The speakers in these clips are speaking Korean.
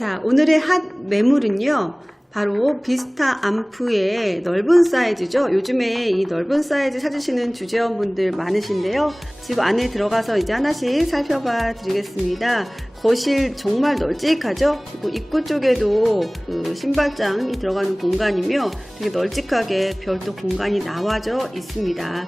자, 오늘의 핫 매물은요. 바로 비스타 암프의 넓은 사이즈죠. 요즘에 이 넓은 사이즈 찾으시는 주재원분들 많으신데요. 지금 안에 들어가서 이제 하나씩 살펴봐 드리겠습니다. 거실 정말 널찍하죠? 그리고 입구 쪽에도 그 신발장이 들어가는 공간이며 되게 널찍하게 별도 공간이 나와져 있습니다.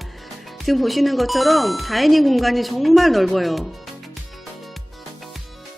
지금 보시는 것처럼 다이닝 공간이 정말 넓어요.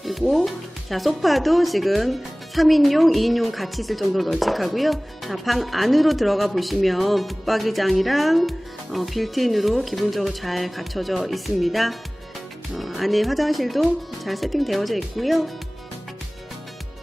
그리고 자 소파도 지금 3인용, 2인용 같이 있을 정도로 널찍하고요. 자, 방 안으로 들어가 보시면 붙박이장이랑 어, 빌트인으로 기본적으로 잘 갖춰져 있습니다. 어, 안에 화장실도 잘 세팅되어져 있고요.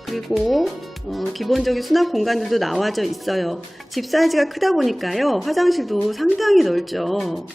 그리고 어, 기본적인 수납 공간들도 나와져 있어요. 집 사이즈가 크다 보니까요. 화장실도 상당히 넓죠.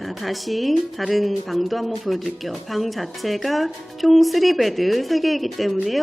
자, 다시 다른 방도 한번 보여드릴게요. 방 자체가 총 3베드 3개이기 때문에요.